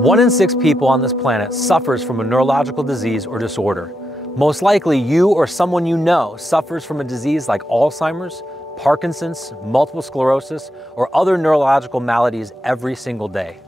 One in six people on this planet suffers from a neurological disease or disorder. Most likely, you or someone you know suffers from a disease like Alzheimer's, Parkinson's, multiple sclerosis, or other neurological maladies every single day.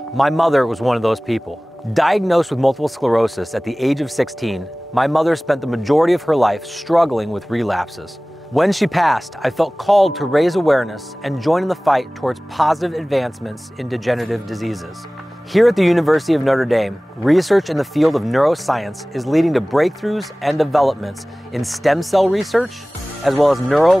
My mother was one of those people. Diagnosed with multiple sclerosis at the age of 16, my mother spent the majority of her life struggling with relapses. When she passed, I felt called to raise awareness and join in the fight towards positive advancements in degenerative diseases. Here at the University of Notre Dame, research in the field of neuroscience is leading to breakthroughs and developments in stem cell research, as well as neural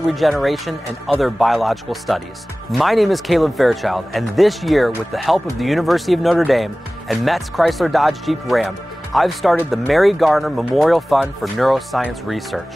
regeneration and other biological studies. My name is Caleb Fairchild, and this year, with the help of the University of Notre Dame and Metz Chrysler Dodge Jeep Ram, I've started the Mary Garner Memorial Fund for Neuroscience Research.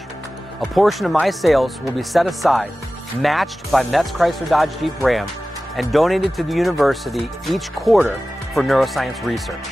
A portion of my sales will be set aside, matched by Metz Chrysler Dodge Jeep Ram, and donated to the university each quarter for neuroscience research.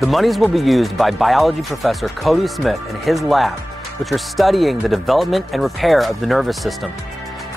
The monies will be used by biology professor Cody Smith and his lab, which are studying the development and repair of the nervous system,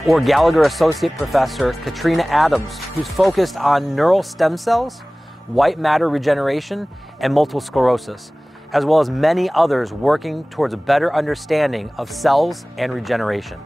or Gallagher Associate Professor Katrina Adams, who's focused on neural stem cells, white matter regeneration, and multiple sclerosis, as well as many others working towards a better understanding of cells and regeneration.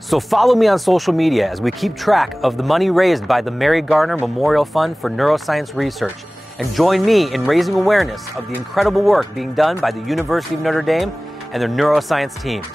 So follow me on social media as we keep track of the money raised by the Mary Garner Memorial Fund for Neuroscience Research and join me in raising awareness of the incredible work being done by the University of Notre Dame and their neuroscience teams.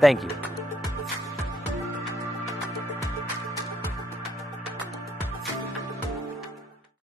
Thank you.